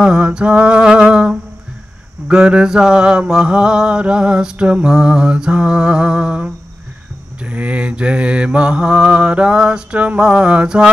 माझा गरजा महाराष्ट्र माझा. जय जय महाराष्ट्र माझा.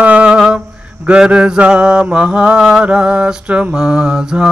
गरजा महाराष्ट्र माझा.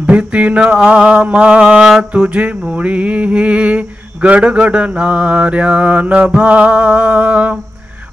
भीतीन आमा तुझी मुळी गडगडणाऱ्या नभा.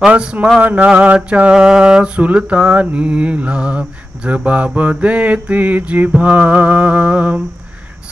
अस्मानाच्या सुलतानीला जबाब देती जिभा.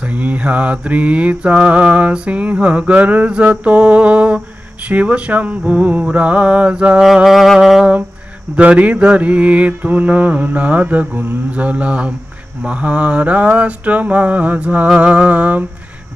सह्याद्रीचा सिंह गर्जतो शिवशंभू राजा दरी दरीतून नाद गुंजला महाराष्ट्र माझा.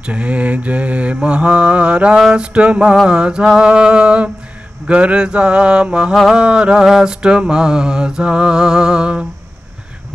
जय जय महाराष्ट्र माझा. गरजा महाराष्ट्र माझा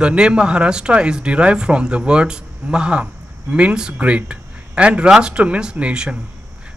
The name Maharashtra is derived from the words Maha means great and Rashtra means nation,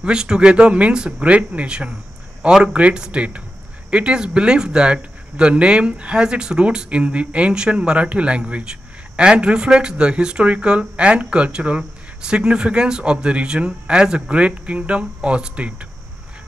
which together means great nation or great state. It is believed that the name has its roots in the ancient Marathi language and reflects the historical and cultural significance of the region as a great kingdom or state.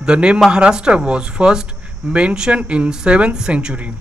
The name Maharashtra was first mentioned in 7th century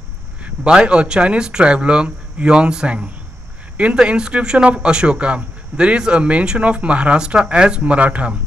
by a Chinese traveler Yongzheng. In the inscription of Ashoka, there is a mention of Maharashtra as Maratha.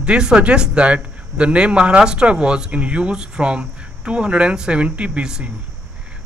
This suggests that the name Maharashtra was in use from 270 BC.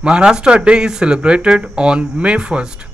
Maharashtra Day is celebrated on May 1st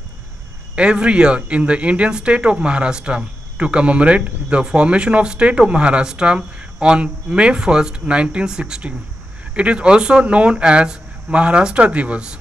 every year in the Indian state of Maharashtra to commemorate the formation of state of Maharashtra on May 1st 1960. It is also known as Maharashtra Divas.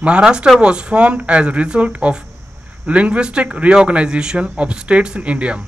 Maharashtra was formed as a result of linguistic reorganization of states in India.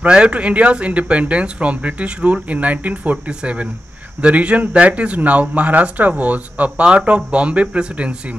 Prior to India's independence from British rule in 1947, the region that is now Maharashtra was a part of Bombay Presidency,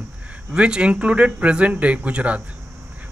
which included present-day Gujarat.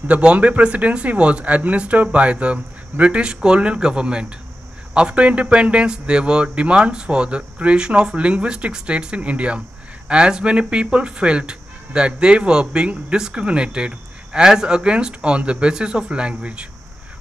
The Bombay Presidency was administered by the British colonial government. After independence, there were demands for the creation of linguistic states in India, as many people felt that they were being discriminated as against on the basis of language.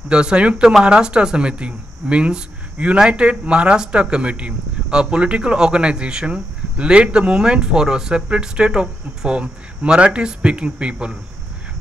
The Sanyukta Maharashtra Samiti means United Maharashtra Committee, a political organization, led the movement for a separate state of, for Marathi speaking people.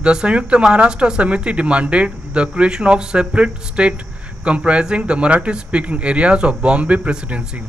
The Sanyukta Maharashtra Samiti demanded the creation of separate state comprising the Marathi speaking areas of Bombay Presidency.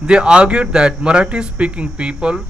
They argued that Marathi speaking people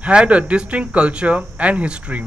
had a distinct culture and history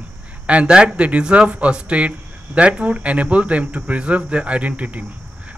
and that they deserve a state that would enable them to preserve their identity.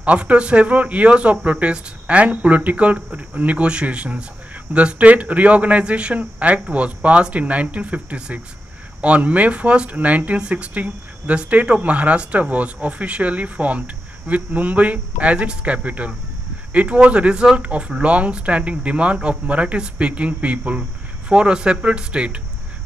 After several years of protests and political negotiations, the State Reorganization Act was passed in 1956. On May 1, 1960, the state of Maharashtra was officially formed with Mumbai as its capital. It was a result of long-standing demand of Marathi-speaking people for a separate state,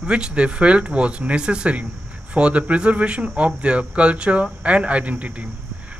which they felt was necessary for the preservation of their culture and identity.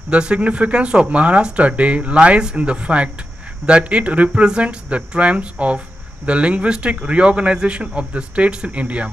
The significance of Maharashtra Day lies in the fact that it represents the triumphs of the linguistic reorganization of the states in India.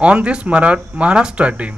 On this Maharashtra Day,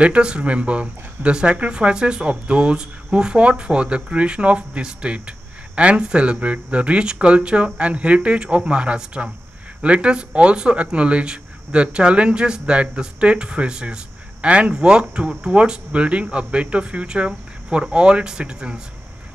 let us remember the sacrifices of those who fought for the creation of this state and celebrate the rich culture and heritage of Maharashtra. Let us also acknowledge the challenges that the state faces and work to, towards building a better future for all its citizens.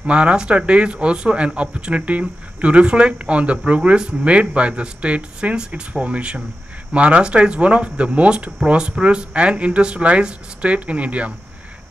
Maharashtra Day is also an opportunity to reflect on the progress made by the state since its formation. Maharashtra is one of the most prosperous and industrialized state in India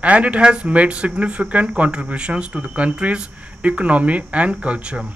and it has made significant contributions to the country's economy and culture.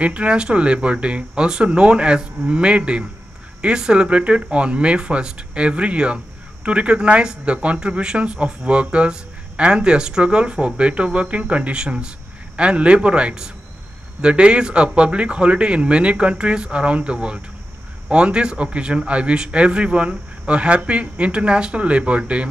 International Labour Day, also known as May Day, is celebrated on May 1st every year to recognize the contributions of workers and their struggle for better working conditions and labor rights. The day is a public holiday in many countries around the world. On this occasion, I wish everyone a happy International Labour Day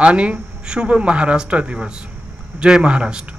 आणि शुभ महाराष्ट्र दिवस जय महाराष्ट्र